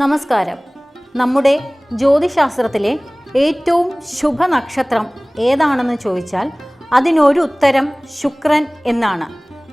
നമസ്കാരം. നമ്മുടെ ജ്യോതിശാസ്ത്രത്തിലെ ഏറ്റവും ശുഭ നക്ഷത്രം ഏതാണെന്ന് ചോദിച്ചാൽ അതിനൊരു ഉത്തരം ശുക്രൻ എന്നാണ്.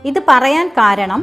ഇത് പറയാൻ കാരണം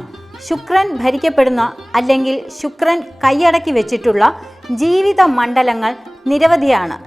ശുക്രൻ ഭരിക്കപ്പെടുന്ന അല്ലെങ്കിൽ ശുക്രൻ കൈയടക്കി വെച്ചിട്ടുള്ള ജീവിത മണ്ഡലങ്ങൾ നിരവധിയാണ്.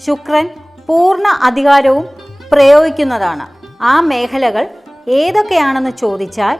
ശുക്രൻ പൂർണ അധികാരവും പ്രയോഗിക്കുന്നതാണ്. ആ മേഖലകൾ ഏതൊക്കെയാണെന്ന് ചോദിച്ചാൽ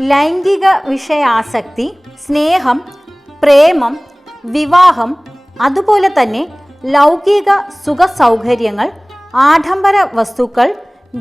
ലൈംഗിക വിഷയാസക്തി സ്നേഹം പ്രേമം വിവാഹം അതുപോലെ തന്നെ ലൗകിക സുഖ സൗകര്യങ്ങൾ ആഡംബര വസ്തുക്കൾ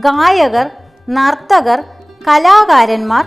ഗായകർ നർത്തകർ കലാകാരന്മാർ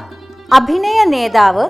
അഭിനയ നേതാവ്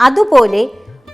അതുപോലെ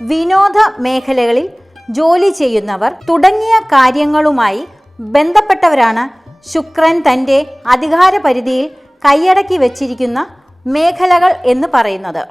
വിനോദ മേഖലകളിൽ ജോലി ചെയ്യുന്നവർ തുടങ്ങിയ കാര്യങ്ങളുമായി ബന്ധപ്പെട്ടവരാണ് ശുക്രൻ തന്റെ അധികാര പരിധിയിൽ കൈയടക്കി വച്ചിരിക്കുന്ന മേഖലകൾ എന്ന് പറയുന്നത്.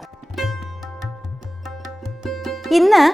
ഇന്ന്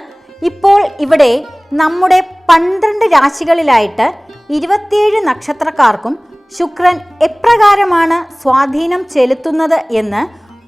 ഇപ്പോൾ ഇവിടെ നമ്മുടെ പന്ത്രണ്ട് രാശികളിലായിട്ട് ഇരുപത്തിയേഴ് നക്ഷത്രക്കാർക്കും ശുക്രൻ എപ്രകാരമാണ് സ്വാധീനം ചെലുത്തുന്നത് എന്ന്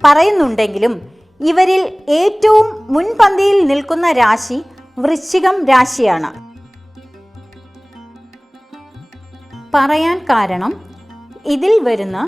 പറയുന്നുണ്ടെങ്കിലും ഇവരിൽ ഏറ്റവും മുൻപന്തിയിൽ നിൽക്കുന്ന രാശി വൃശ്ചികം രാശിയാണ്. പറയാൻ കാരണം ഇതിൽ വരുന്ന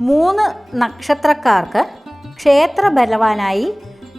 മൂന്ന് നക്ഷത്രക്കാർക്ക് ക്ഷേത്ര ബലവാനായി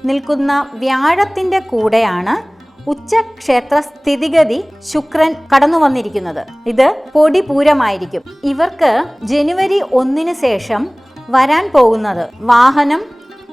നിൽക്കുന്ന വ്യാഴത്തിന്റെ കൂടെയാണ് ഉച്ചക്ഷേത്ര സ്ഥിതിഗതി ശുക്രൻ കടന്നു വന്നിരിക്കുന്നത്. ഇത് പൊടിപൂരമായിരിക്കും. ഇവർക്ക് ജനുവരി ഒന്നിന് ശേഷം വരാൻ പോകുന്നത് വാഹനം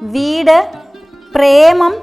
വീട് പ്രേമം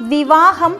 വിവാഹം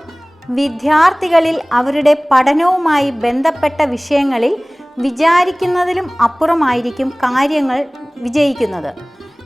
വിദ്യാർത്ഥികളിൽ അവരുടെ പഠനവുമായി ബന്ധപ്പെട്ട വിഷയങ്ങളിൽ വിചാരിക്കുന്നതിലും അപ്പുറമായിരിക്കും കാര്യങ്ങൾ വിജയിക്കുന്നത്.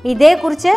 ഇതേക്കുറിച്ച്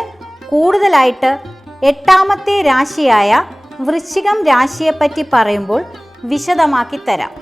കൂടുതലായിട്ട് എട്ടാമത്തെ രാശിയായ വൃശ്ചികം രാശിയെപ്പറ്റി പറയുമ്പോൾ വിശദമാക്കി തരാം.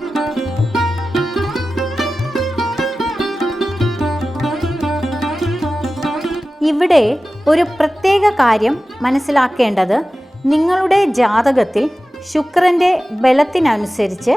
ഇവിടെ ഒരു പ്രത്യേക കാര്യം മനസ്സിലാക്കേണ്ടത് നിങ്ങളുടെ ജാതകത്തിൽ ശുക്രന്റെ ബലത്തിനനുസരിച്ച്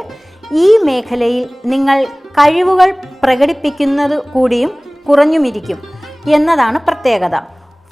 ഈ മേഖലയിൽ നിങ്ങൾ കഴിവുകൾ പ്രകടിപ്പിക്കുന്നത് കൂടിയും കുറഞ്ഞുമിരിക്കും എന്നതാണ് പ്രത്യേകത.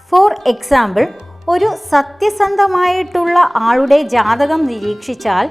ഫോർ എക്സാമ്പിൾ ഒരു സത്യസന്ധമായിട്ടുള്ള ആളുടെ ജാതകം നിരീക്ഷിച്ചാൽ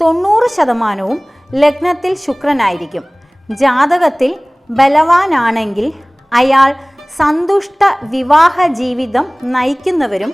തൊണ്ണൂറ് ശതമാനവും ലഗ്നത്തിൽ ശുക്രനായിരിക്കും. ജാതകത്തിൽ ബലവാനാണെങ്കിൽ അയാൾ സന്തുഷ്ട വിവാഹ ജീവിതം നയിക്കുന്നവരും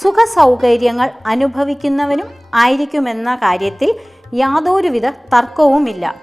സുഖ സൗകര്യങ്ങൾ അനുഭവിക്കുന്നവനും ആയിരിക്കുമെന്ന കാര്യത്തിൽ യാതൊരുവിധ തർക്കവുമില്ല.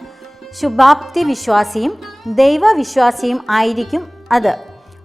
ശുഭാപ്തി വിശ്വാസിയും ദൈവവിശ്വാസിയും ആയിരിക്കും അത്.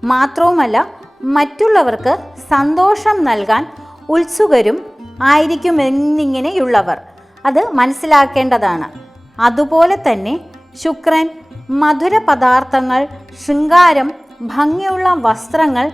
മാത്രവുമല്ല മറ്റുള്ളവർക്ക് സന്തോഷം നൽകാൻ ഉത്സുകരും ആയിരിക്കുമെന്നിങ്ങനെയുള്ളവർ. അത് മനസ്സിലാക്കേണ്ടതാണ്. അതുപോലെ തന്നെ ശുക്രൻ മധുര പദാർത്ഥങ്ങൾ ശൃംഗാരം ഭംഗിയുള്ള വസ്ത്രങ്ങൾ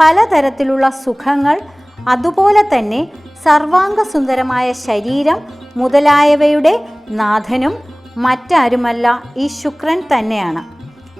പലതരത്തിലുള്ള സുഖങ്ങൾ അതുപോലെ തന്നെ സർവാംഗ സുന്ദരമായ ശരീരം മുതലായവയുടെ നാഥനും മറ്റാരുമല്ല ഈ ശുക്രൻ തന്നെയാണ്.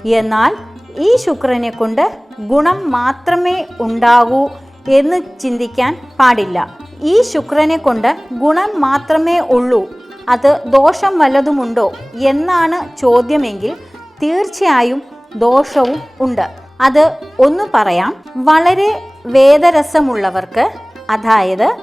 എന്നാൽ ഈ ശുക്രനെ കൊണ്ട് ഗുണം മാത്രമേ ഉണ്ടാകൂ എന്ന് ചിന്തിക്കാൻ പാടില്ല. ഈ ശുക്രനെ കൊണ്ട് ഗുണം മാത്രമേ ഉള്ളൂ. അത് ദോഷം വല്ലതുമുണ്ടോ എന്നാണ് ചോദ്യമെങ്കിൽ തീർച്ചയായും ദോഷവും ഉണ്ട്. അത് ഒന്ന് പറയാം. വളരെ വേദരസമുള്ളവർക്ക് അതായത്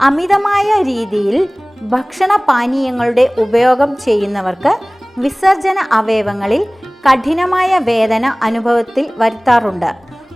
അമിതമായ രീതിയിൽ ഭക്ഷണ പാനീയങ്ങളുടെ ഉപയോഗം ചെയ്യുന്നവർക്ക് വിസർജന അവയവങ്ങളിൽ കഠിനമായ വേദന അനുഭവത്തിൽ വരുത്താറുണ്ട്.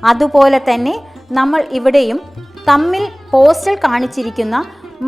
അതുപോലെ തന്നെ നമ്മൾ ഇവിടെയും തമ്മിൽ പോസ്റ്റൽ കാണിച്ചിരിക്കുന്ന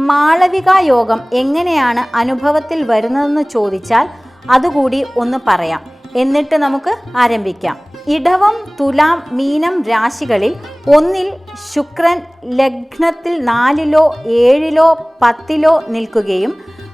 മാളവിക യോഗം എങ്ങനെയാണ് അനുഭവത്തിൽ വരുന്നതെന്ന് ചോദിച്ചാൽ അതുകൂടി ഒന്ന് പറയാം. എന്നിട്ട് നമുക്ക് ആരംഭിക്കാം. ഇടവം തുലാം മീനം രാശികളിൽ ഒന്നിൽ ശുക്രൻ ലഗ്നത്തിൽ നാലിലോ ഏഴിലോ പത്തിലോ നിൽക്കുകയും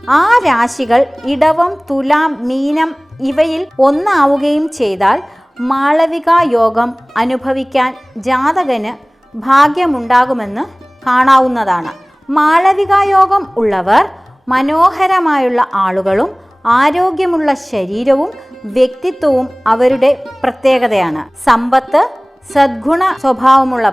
ആ രാശികൾ ഇടവം തുലാം മീനം ഇവയിൽ ഒന്നാവുകയും ചെയ്താൽ മാളവിക യോഗം അനുഭവിക്കാൻ ജാതകന് ഭാഗ്യമുണ്ടാകുമെന്ന് കാണാവുന്നതാണ്. മാളവിക യോഗം ഉള്ളവർ മനോഹരമായുള്ള ആളുകളും ആരോഗ്യമുള്ള ശരീരവും വ്യക്തിത്വവും അവരുടെ പ്രത്യേകതയാണ്. സമ്പത്ത് സദ്ഗുണ സ്വഭാവമുള്ള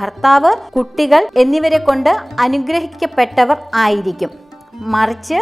ഭർത്താവ് കുട്ടികൾ എന്നിവരെ കൊണ്ട് അനുഗ്രഹിക്കപ്പെട്ടവർ ആയിരിക്കും. മറിച്ച്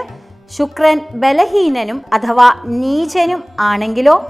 ശുക്രൻ ബലഹീനനും അഥവാ നീചനും ആണെങ്കിലോ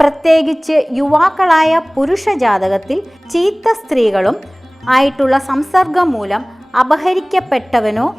പ്രത്യേകിച്ച് യുവാക്കളായ പുരുഷ ജാതകത്തിൽ ചീത്ത സ്ത്രീകളും ആയിട്ടുള്ള സംസർഗം മൂലം അപഹരിക്കപ്പെട്ടവനോ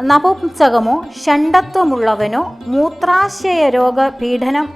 നപുംസകമോ ഷണ്ടത്വമുള്ളവനോ മൂത്രാശയ രോഗ പീഡനം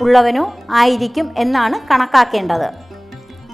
ഉള്ളവനോ ആയിരിക്കും എന്നാണ് കണക്കാക്കേണ്ടത്.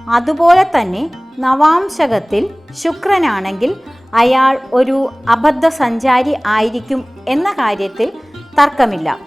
അതുപോലെ തന്നെ നവാംശകത്തിൽ ശുക്രനാണെങ്കിൽ അയാൾ ഒരു അബദ്ധ സഞ്ചാരി ആയിരിക്കും എന്ന കാര്യത്തിൽ തർക്കമില്ല.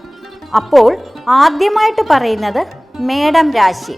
അപ്പോൾ ആദ്യമായിട്ട് പറയുന്നത് മേടം രാശി.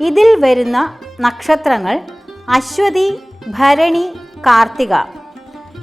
ഇതിൽ വരുന്ന നക്ഷത്രങ്ങൾ അശ്വതി ഭരണി കാർത്തിക.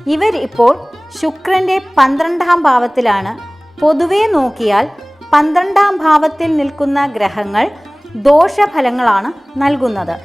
ഇവർ ഇപ്പോൾ ശുക്രന്റെ പന്ത്രണ്ടാം ഭാവത്തിലാണ്. പൊതുവെ നോക്കിയാൽ പന്ത്രണ്ടാം ഭാവത്തിൽ നിൽക്കുന്ന ഗ്രഹങ്ങൾ ദോഷഫലങ്ങളാണ് നൽകുന്നത്.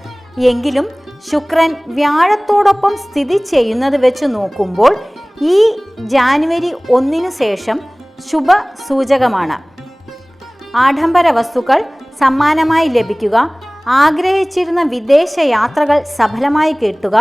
എങ്കിലും ശുക്രൻ വ്യാഴത്തോടൊപ്പം സ്ഥിതി ചെയ്യുന്നത് വെച്ച് നോക്കുമ്പോൾ ഈ ജാനുവരി ഒന്നിനു ശേഷം ശുഭ സൂചകമാണ് ആഡംബര വസ്തുക്കൾ സമ്മാനമായി ലഭിക്കുക ആഗ്രഹിച്ചിരുന്ന വിദേശ യാത്രകൾ സഫലമായി കിട്ടുക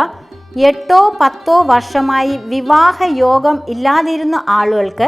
എട്ടോ പത്തോ വർഷമായി വിവാഹ യോഗം ഇല്ലാതിരുന്ന ആളുകൾക്ക്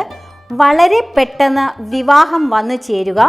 വളരെ പെട്ടെന്ന് വിവാഹം വന്നു ചേരുക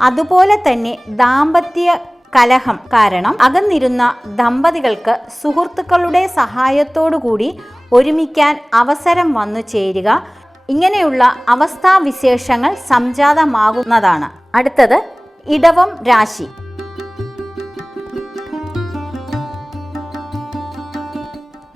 അതുപോലെ തന്നെ ദാമ്പത്യ കലഹം കാരണം അകന്നിരുന്ന ദമ്പതികൾക്ക് സുഹൃത്തുക്കളുടെ സഹായത്തോടുകൂടി ഒരുമിക്കാൻ അവസരം വന്നു ചേരുക. ഇങ്ങനെയുള്ള അവസ്ഥാവിശേഷങ്ങൾ സംജാതമാകുന്നതാണ്. അടുത്തത് ഇടവം രാശി.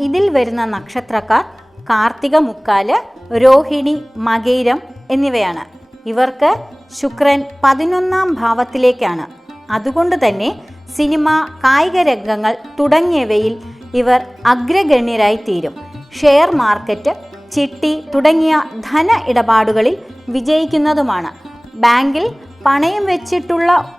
ഇതിൽ വരുന്ന നക്ഷത്രക്കാർ കാർത്തിക മുക്കാൽ രോഹിണി മകൈരം എന്നിവയാണ്. ഇവർക്ക് ശുക്രൻ പതിനൊന്നാം ഭാവത്തിലേക്കാണ്. അതുകൊണ്ട് തന്നെ സിനിമ കായിക രംഗങ്ങൾ തുടങ്ങിയവയിൽ ഇവർ അഗ്രഗണ്യരായി തീരും. ഷെയർ മാർക്കറ്റ് ചിട്ടി തുടങ്ങിയ ധന ഇടപാടുകളിൽ വിജയിക്കുന്നതുമാണ്. ബാങ്കിൽ പണയം വെച്ചിട്ടുള്ള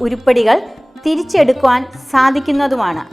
ഉരുപ്പടികൾ തിരിച്ചെടുക്കുവാൻ സാധിക്കുന്നതുമാണ്.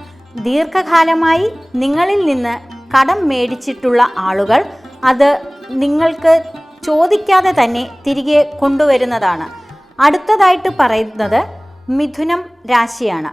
ദീർഘകാലമായി നിങ്ങളിൽ നിന്ന് കടം മേടിച്ചിട്ടുള്ള ആളുകൾ അത് നിങ്ങൾക്ക് ചോദിക്കാതെ തന്നെ തിരികെ കൊണ്ടുവരുന്നതാണ്. അടുത്തതായിട്ട് പറയുന്നത് മിഥുനം രാശിയാണ്.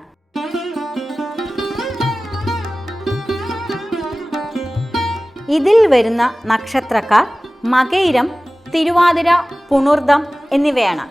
ഇതിൽ വരുന്ന നക്ഷത്രക്കാർ മകയിരം തിരുവാതിര പുണർദം എന്നിവയാണ്.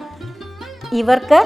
ഇവർക്ക്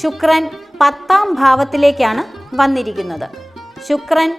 ശുക്രൻ പത്താം ഭാവത്തിലേക്കാണ് വന്നിരിക്കുന്നത്. ശുക്രൻ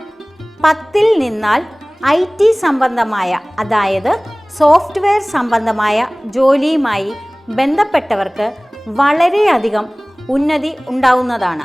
പത്തിൽ നിന്നാൽ ഐ ടി സംബന്ധമായ അതായത് സോഫ്റ്റ്വെയർ സംബന്ധമായ ജോലിയുമായി ബന്ധപ്പെട്ടവർക്ക് വളരെയധികം ഉന്നതി ഉണ്ടാവുന്നതാണ്.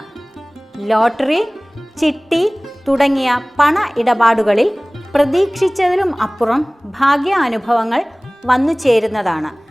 ലോട്ടറി ചിട്ടി തുടങ്ങിയ പണ ഇടപാടുകളിൽ പ്രതീക്ഷിച്ചതിലും അപ്പുറം ഭാഗ്യ അനുഭവങ്ങൾ വന്നു ചേരുന്നതാണ്.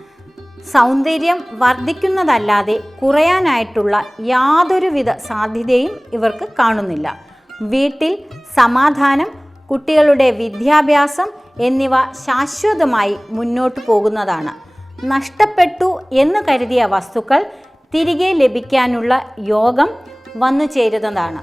സൗന്ദര്യം വർദ്ധിക്കുന്നതല്ലാതെ കുറയാനായിട്ടുള്ള യാതൊരുവിധ സാധ്യതയും ഇവർക്ക് കാണുന്നില്ല. വീട്ടിൽ സമാധാനം കുട്ടികളുടെ വിദ്യാഭ്യാസം എന്നിവ ശാശ്വതമായി മുന്നോട്ട് പോകുന്നതാണ്. നഷ്ടപ്പെട്ടു എന്ന് കരുതിയ വസ്തുക്കൾ തിരികെ ലഭിക്കാനുള്ള യോഗം വന്നു ചേരുന്നതാണ്.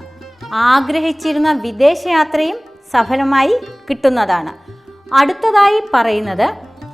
ആഗ്രഹിച്ചിരുന്ന വിദേശയാത്രയും സഫലമായി കിട്ടുന്നതാണ്. അടുത്തതായി പറയുന്നത്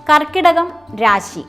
കർക്കിടകം രാശി.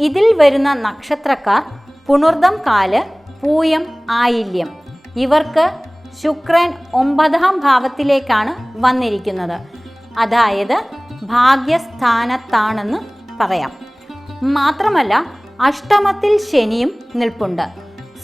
ഇതിൽ വരുന്ന നക്ഷത്രക്കാർ പുണർദം കാൽ പൂയം ആയില്യം. ഇവർക്ക് ശുക്രൻ ഒമ്പതാം ഭാവത്തിലേക്കാണ് വന്നിരിക്കുന്നത്. അതായത് ഭാഗ്യസ്ഥാനത്താണെന്ന് പറയാം. മാത്രമല്ല അഷ്ടമത്തിൽ ശനിയും നിൽപ്പുണ്ട്.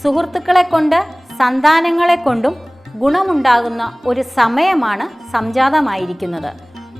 സുഹൃത്തുക്കളെ കൊണ്ട് സന്താനങ്ങളെ കൊണ്ടും ഗുണമുണ്ടാകുന്ന ഒരു സമയമാണ് സംജാതമായിരിക്കുന്നത്.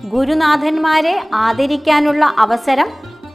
ഗുരുനാഥന്മാരെ ആദരിക്കാനുള്ള അവസരം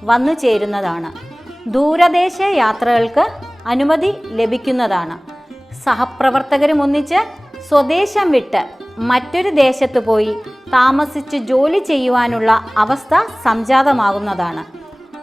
വന്നു ചേരുന്നതാണ്. ദൂരദേശ യാത്രകൾക്ക് അനുമതി ലഭിക്കുന്നതാണ്. സഹപ്രവർത്തകരും ഒന്നിച്ച് സ്വദേശം വിട്ട് മറ്റൊരു ദേശത്ത് പോയി താമസിച്ച് ജോലി ചെയ്യുവാനുള്ള അവസ്ഥ സംജാതമാകുന്നതാണ്.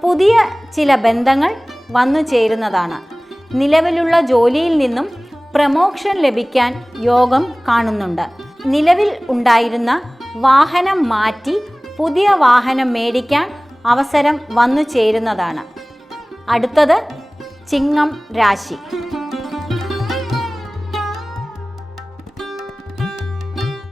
പുതിയ ചില ബന്ധങ്ങൾ വന്നു ചേരുന്നതാണ്. നിലവിലുള്ള ജോലിയിൽ നിന്നും പ്രമോഷൻ ലഭിക്കാൻ യോഗം കാണുന്നുണ്ട്. നിലവിൽ ഉണ്ടായിരുന്ന വാഹനം മാറ്റി പുതിയ വാഹനം മേടിക്കാൻ അവസരം വന്നു ചേരുന്നതാണ്. അടുത്തത് ചിങ്ങം രാശി.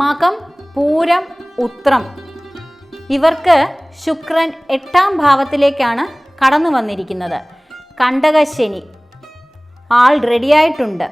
മകം പൂരം ഉത്രം. ഇവർക്ക് ശുക്രൻ എട്ടാം ഭാവത്തിലേക്കാണ് കടന്നു വന്നിരിക്കുന്നത്. കണ്ടകശനി ആൾ റെഡിയായിട്ടുണ്ട്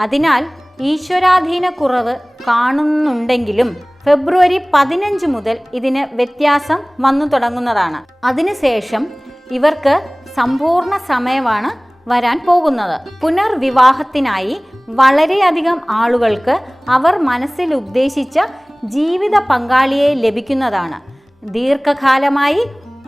അതിനാൽ ഈശ്വരാധീന കുറവ് കാണുന്നുണ്ടെങ്കിലും ഫെബ്രുവരി പതിനഞ്ച് മുതൽ ഇതിന് വ്യത്യാസം വന്നു തുടങ്ങുന്നതാണ്. അതിനുശേഷം ഇവർക്ക് സമ്പൂർണ സമയമാണ് വരാൻ പോകുന്നത്. പുനർവിവാഹത്തിനായി വളരെയധികം ആളുകൾക്ക് അവർ മനസ്സിൽ ഉദ്ദേശിച്ച ജീവിത പങ്കാളിയെ ലഭിക്കുന്നതാണ്. ദീർഘകാലമായി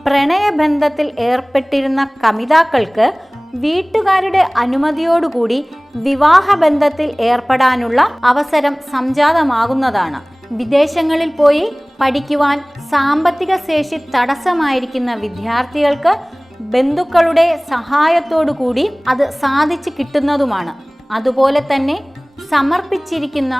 പ്രണയബന്ധത്തിൽ ഏർപ്പെട്ടിരുന്ന കമിതാക്കൾക്ക് വീട്ടുകാരുടെ അനുമതിയോടുകൂടി വിവാഹബന്ധത്തിൽ ഏർപ്പെടാനുള്ള അവസരം സംജാതമാകുന്നതാണ്. വിദേശങ്ങളിൽ പോയി പഠിക്കുവാൻ സാമ്പത്തിക ശേഷി തടസ്സമായിരിക്കുന്ന വിദ്യാർത്ഥികൾക്ക് ബന്ധുക്കളുടെ സഹായത്തോടു കൂടി അത് സാധിച്ചു കിട്ടുന്നതുമാണ്. അതുപോലെ തന്നെ സമർപ്പിച്ചിരിക്കുന്ന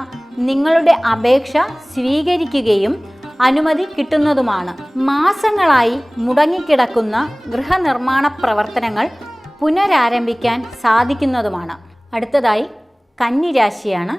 നിങ്ങളുടെ അപേക്ഷ സ്വീകരിക്കുകയും അനുമതി കിട്ടുന്നതുമാണ്. മാസങ്ങളായി മുടങ്ങിക്കിടക്കുന്ന ഗൃഹനിർമ്മാണ പ്രവർത്തനങ്ങൾ പുനരാരംഭിക്കാൻ സാധിക്കുന്നതുമാണ്. അടുത്തതായി കന്നിരാശിയാണ്.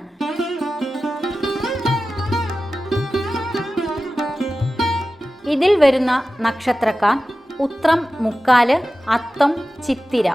ഇതിൽ വരുന്ന നക്ഷത്രക്കാർ ഉത്രം മുക്കാൽ അത്തം ചിത്തിര.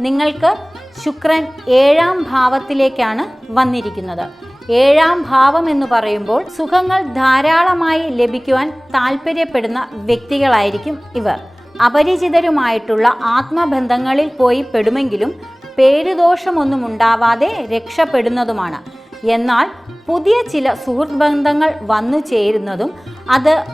നിങ്ങൾക്ക് ശുക്രൻ ഏഴാം ഭാവത്തിലേക്കാണ് വന്നിരിക്കുന്നത്. ഏഴാം ഭാവം എന്ന് പറയുമ്പോൾ സുഖങ്ങൾ ധാരാളമായി ലഭിക്കുവാൻ താല്പര്യപ്പെടുന്ന വ്യക്തികളായിരിക്കും ഇവർ. അപരിചിതരുമായിട്ടുള്ള ആത്മബന്ധങ്ങളിൽ പോയി പെടുമെങ്കിലും പേരുദോഷമൊന്നും ഉണ്ടാവാതെ രക്ഷപ്പെടുന്നതുമാണ്. എന്നാൽ പുതിയ ചില സുഹൃത്ത് ബന്ധങ്ങൾ വന്നു ചേരുന്നതും അത്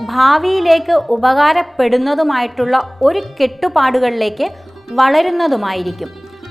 ഭാവിയിലേക്ക് ഉപകാരപ്പെടുന്നതുമായിട്ടുള്ള ഒരു കെട്ടുപാടുകളിലേക്ക് വളരുന്നതുമായിരിക്കും.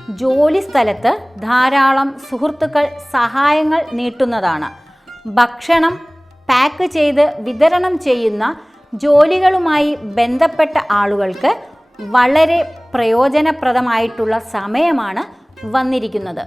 ജോലി സ്ഥലത്ത് ധാരാളം സുഹൃത്തുക്കൾ സഹായങ്ങൾ നീട്ടുന്നതാണ്. ഭക്ഷണം പാക്ക് ചെയ്ത് വിതരണം ചെയ്യുന്ന ജോലികളുമായി ബന്ധപ്പെട്ട ആളുകൾക്ക് വളരെ പ്രയോജനപ്രദമായിട്ടുള്ള സമയമാണ് വന്നിരിക്കുന്നത്.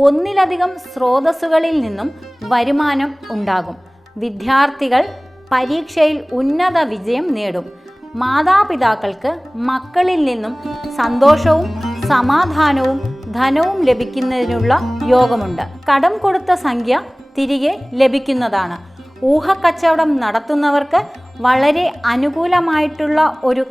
ഒന്നിലധികം സ്രോതസ്സുകളിൽ നിന്നും വരുമാനം ഉണ്ടാകും. വിദ്യാർത്ഥികൾ പരീക്ഷയിൽ ഉന്നത വിജയം നേടും. മാതാപിതാക്കൾക്ക് മക്കളിൽ നിന്നും സന്തോഷവും സമാധാനവും ധനവും ലഭിക്കുന്നതിനുള്ള യോഗമുണ്ട്. കടം കൊടുത്ത സംഖ്യ തിരികെ ലഭിക്കുന്നതാണ്. ഊഹക്കച്ചവടം നടത്തുന്നവർക്ക് വളരെ അനുകൂലമായിട്ടുള്ള ഒരു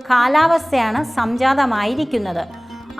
കാലാവസ്ഥയാണ് സംജാതമായിരിക്കുന്നത്.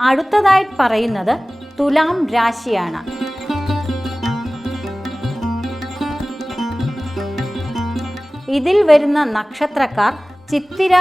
അടുത്തതായി പറയുന്നത് തുലാം രാശിയാണ്. ഇതിൽ വരുന്ന നക്ഷത്രക്കാർ ചിത്തിര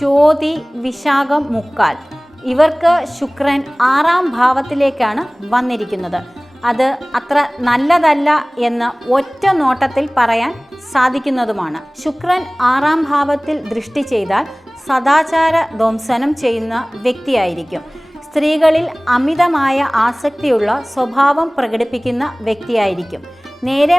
ചോതി വിശാഖം മുക്കാൽ. ഇവർക്ക് ശുക്രൻ ആറാം ഭാവത്തിലേക്കാണ് വന്നിരിക്കുന്നത്. അത് അത്ര നല്ലതല്ല എന്ന് ഒറ്റ നോട്ടത്തിൽ പറയാൻ സാധിക്കുന്നതുമാണ്. ശുക്രൻ ആറാം ഭാവത്തിൽ ദൃഷ്ടി ചെയ്താൽ സദാചാര ധ്വംസനം ചെയ്യുന്ന വ്യക്തിയായിരിക്കും. സ്ത്രീകളിൽ അമിതമായ ആസക്തിയുള്ള സ്വഭാവം പ്രകടിപ്പിക്കുന്ന വ്യക്തിയായിരിക്കും. നേരെ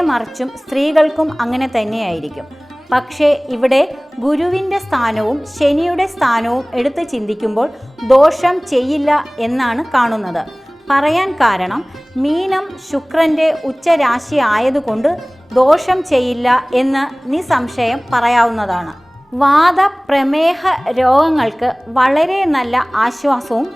മറിച്ചും സ്ത്രീകൾക്കും അങ്ങനെ തന്നെയായിരിക്കും. പക്ഷേ ഇവിടെ ഗുരുവിന്റെ സ്ഥാനവും ശനിയുടെ സ്ഥാനവും എടുത്ത് ചിന്തിക്കുമ്പോൾ ദോഷം ചെയ്യില്ല എന്നാണ് കാണുന്നത്. പറയാൻ കാരണം മീനം ശുക്രന്റെ ഉച്ചരാശി ആയതുകൊണ്ട് ദോഷം ചെയ്യില്ല എന്ന് നിസംശയം പറയാവുന്നതാണ്. വാദ പ്രമേഹ രോഗങ്ങൾക്ക് വളരെ നല്ല ആശ്വാസവും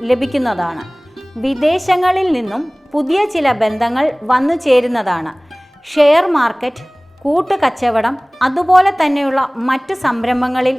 ലഭിക്കുന്നതാണ്. വിദേശങ്ങളിൽ നിന്നും പുതിയ ചില ബന്ധങ്ങൾ വന്നു ചേരുന്നതാണ്. ഷെയർ മാർക്കറ്റ് കൂട്ടുകച്ചവടം അതുപോലെ തന്നെയുള്ള മറ്റു സംരംഭങ്ങളിൽ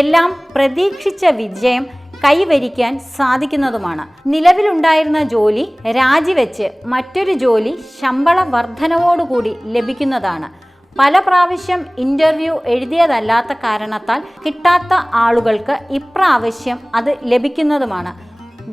എല്ലാം പ്രതീക്ഷിച്ച വിജയം കൈവരിക്കാൻ സാധിക്കുന്നതുമാണ്. നിലവിലുണ്ടായിരുന്ന ജോലി രാജിവെച്ച് മറ്റൊരു ജോലി ശമ്പള വർധനവോടുകൂടി ലഭിക്കുന്നതാണ്. പല പ്രാവശ്യം ഇന്റർവ്യൂ എഴുതിയതല്ലാത്ത കാരണത്താൽ കിട്ടാത്ത ആളുകൾക്ക് ഇപ്രാവശ്യം അത് ലഭിക്കുന്നതുമാണ്.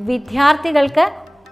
വിദ്യാർത്ഥികൾക്ക്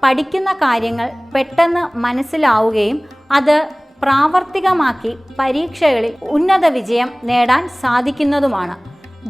പഠിക്കുന്ന കാര്യങ്ങൾ പെട്ടെന്ന് മനസ്സിലാവുകയും അത് പ്രാവർത്തികമാക്കി പരീക്ഷകളിൽ ഉന്നത വിജയം നേടാൻ സാധിക്കുന്നതുമാണ്.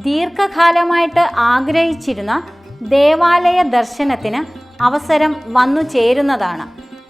ദീർഘകാലമായിട്ട് ആഗ്രഹിച്ചിരുന്ന ദേവാലയ ദർശനത്തിന് അവസരം വന്നു ചേരുന്നതാണ്.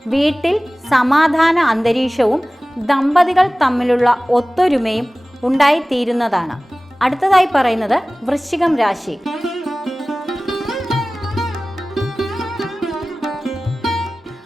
വീട്ടിൽ സമാധാന അന്തരീക്ഷവും ദമ്പതികൾ തമ്മിലുള്ള ഒത്തൊരുമയും ഉണ്ടായിത്തീരുന്നതാണ്. അടുത്തതായി പറയുന്നത് വൃശ്ചികം രാശി.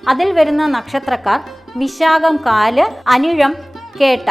അതിൽ വരുന്ന നക്ഷത്രക്കാർ വിശാഖം കാൽ അനിഴം കേട്ട.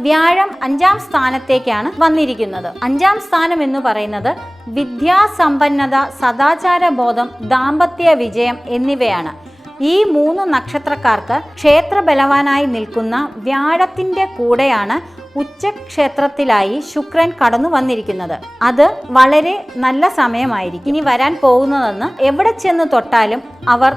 വ്യാഴം അഞ്ചാം സ്ഥാനത്തേക്കാണ് വന്നിരിക്കുന്നത്. അഞ്ചാം സ്ഥാനം എന്ന് പറയുന്നത് വിദ്യാസമ്പന്നത സദാചാര ബോധം ദാമ്പത്യ വിജയം എന്നിവയാണ്. ഈ മൂന്ന് നക്ഷത്രക്കാർക്ക് ക്ഷേത്ര ബലവാനായി നിൽക്കുന്ന വ്യാഴത്തിന്റെ കൂടെയാണ് ഉച്ചക്ഷേത്രത്തിലായി ശുക്രൻ കടന്നു വന്നിരിക്കുന്നത്. അത് വളരെ നല്ല സമയമായിരിക്കും. ഇനി വരാൻ പോകുന്നതെന്ന് എവിടെ ചെന്ന് തൊട്ടാലും അവർ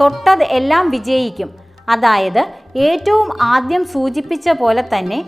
തൊട്ടത് എല്ലാം വിജയിക്കും. അതായത് ഏറ്റവും ആദ്യം സൂചിപ്പിച്ച പോലെ തന്നെ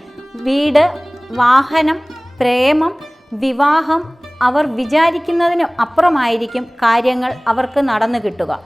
വീട് വാഹനം പ്രേമം വിവാഹം അവർ വിചാരിക്കുന്നതിന് അപ്പുറമായിരിക്കും കാര്യങ്ങൾ അവർക്ക് നടന്നു കിട്ടുക.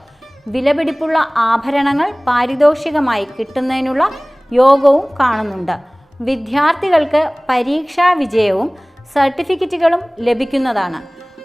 വിലപിടിപ്പുള്ള ആഭരണങ്ങൾ പാരിതോഷികമായി കിട്ടുന്നതിനുള്ള യോഗവും കാണുന്നുണ്ട്. വിദ്യാർത്ഥികൾക്ക് പരീക്ഷാ വിജയവും സർട്ടിഫിക്കറ്റുകളും ലഭിക്കുന്നതാണ്.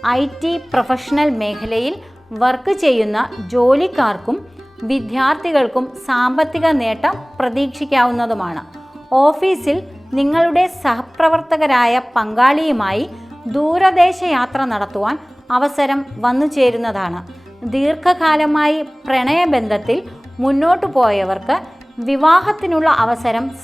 ഐ ടി പ്രൊഫഷണൽ മേഖലയിൽ വർക്ക് ചെയ്യുന്ന ജോലിക്കാർക്കും വിദ്യാർത്ഥികൾക്കും സാമ്പത്തിക നേട്ടം പ്രതീക്ഷിക്കാവുന്നതുമാണ്. ഓഫീസിൽ നിങ്ങളുടെ സഹപ്രവർത്തകരായ പങ്കാളിയുമായി ദൂരദേശ യാത്ര നടത്തുവാൻ അവസരം വന്നു ചേരുന്നതാണ്. ദീർഘകാലമായി പ്രണയബന്ധത്തിൽ മുന്നോട്ടു പോയവർക്ക് വിവാഹത്തിനുള്ള അവസരം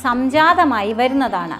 സംജാതമായി വരുന്നതാണ്.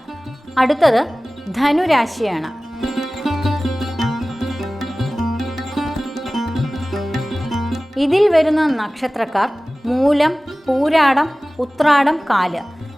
അടുത്തത് ധനുരാശിയാണ്. ഇതിൽ വരുന്ന നക്ഷത്രക്കാർ മൂലം പൂരാടം ഉത്രാടം കാൽ.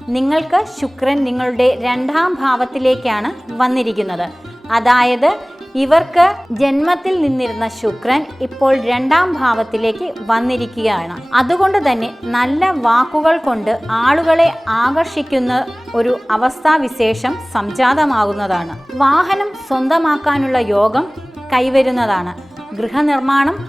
നിങ്ങൾക്ക് ശുക്രൻ നിങ്ങളുടെ രണ്ടാം ഭാവത്തിലേക്കാണ് വന്നിരിക്കുന്നത്. അതായത് ഇവർക്ക് ജന്മത്തിൽ നിന്നിരുന്ന ശുക്രൻ ഇപ്പോൾ രണ്ടാം ഭാവത്തിലേക്ക് വന്നിരിക്കുകയാണ്. അതുകൊണ്ട് തന്നെ നല്ല വാക്കുകൾ കൊണ്ട് ആളുകളെ ആകർഷിക്കുന്ന ഒരു അവസ്ഥാവിശേഷം സംജാതമാകുന്നതാണ്. വാഹനം സ്വന്തമാക്കാനുള്ള യോഗം കൈവരുന്നതാണ്. ഗൃഹനിർമ്മാണം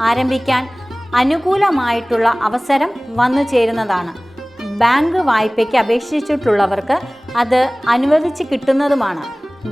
ആരംഭിക്കാൻ അനുകൂലമായിട്ടുള്ള അവസരം വന്നു ചേരുന്നതാണ്. ബാങ്ക് വായ്പയ്ക്ക് അപേക്ഷിച്ചിട്ടുള്ളവർക്ക് അത് അനുവദിച്ച് കിട്ടുന്നതുമാണ്.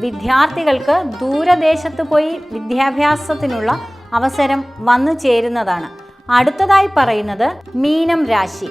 വിദ്യാർത്ഥികൾക്ക് ദൂരദേശത്ത് പോയി വിദ്യാഭ്യാസത്തിനുള്ള അവസരം വന്നു ചേരുന്നതാണ്. അടുത്തതായി പറയുന്നത് മീനം രാശി.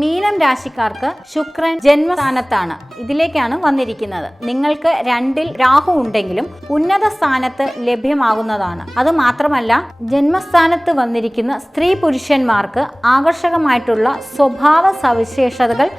മീനം രാശിക്കാർക്ക് ശുക്രൻ ജന്മസ്ഥാനത്താണ്. ഇതിലേക്കാണ് വന്നിരിക്കുന്നത്. നിങ്ങൾക്ക് രണ്ടിൽ രാഹു ഉണ്ടെങ്കിലും ഉന്നത സ്ഥാനത്ത് ലഭ്യമാകുന്നതാണ്. അത് മാത്രമല്ല ജന്മസ്ഥാനത്ത് വന്നിരിക്കുന്ന സ്ത്രീ പുരുഷന്മാർക്ക് ആകർഷകമായിട്ടുള്ള സ്വഭാവ സവിശേഷതകൾ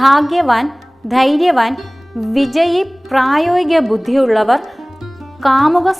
ഭാഗ്യവാൻ ധൈര്യവാൻ വിജയി പ്രായോഗിക ബുദ്ധിയുള്ളവർ കാമുക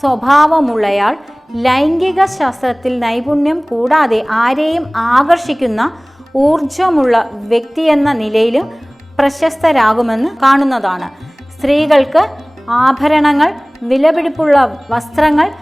സ്വഭാവമുള്ളയാൾ ലൈംഗിക ശാസ്ത്രത്തിൽ നൈപുണ്യം കൂടാതെ ആരെയും ആകർഷിക്കുന്ന ഊർജമുള്ള വ്യക്തി എന്ന നിലയിലും പ്രശസ്തരാകുമെന്ന് കാണുന്നതാണ്. സ്ത്രീകൾക്ക് ആഭരണങ്ങൾ വിലപിടിപ്പുള്ള വസ്ത്രങ്ങൾ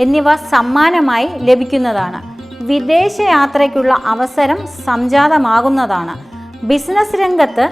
എന്നിവ സമ്മാനമായി ലഭിക്കുന്നതാണ്. വിദേശയാത്രയ്ക്കുള്ള അവസരം സംജാതമാകുന്നതാണ്. ബിസിനസ് രംഗത്ത്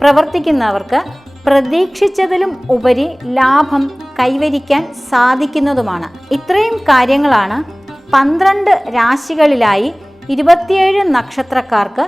പ്രവർത്തിക്കുന്നവർക്ക് പ്രതീക്ഷിച്ചതിലും ഉപരി ലാഭം കൈവരിക്കാൻ സാധിക്കുന്നതുമാണ്. ഇത്രയും കാര്യങ്ങളാണ് പന്ത്രണ്ട് രാശികളിലായി ഇരുപത്തിയേഴ് നക്ഷത്രക്കാർക്ക്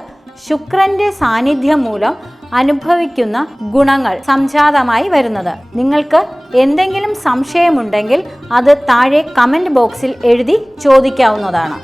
ശുക്രന്റെ സാന്നിധ്യം മൂലം അനുഭവിക്കുന്ന ഗുണങ്ങൾ സംജാതമായി വരുന്നത്. നിങ്ങൾക്ക് എന്തെങ്കിലും സംശയമുണ്ടെങ്കിൽ അത് താഴെ കമന്റ് ബോക്സിൽ എഴുതി ചോദിക്കാവുന്നതാണ്.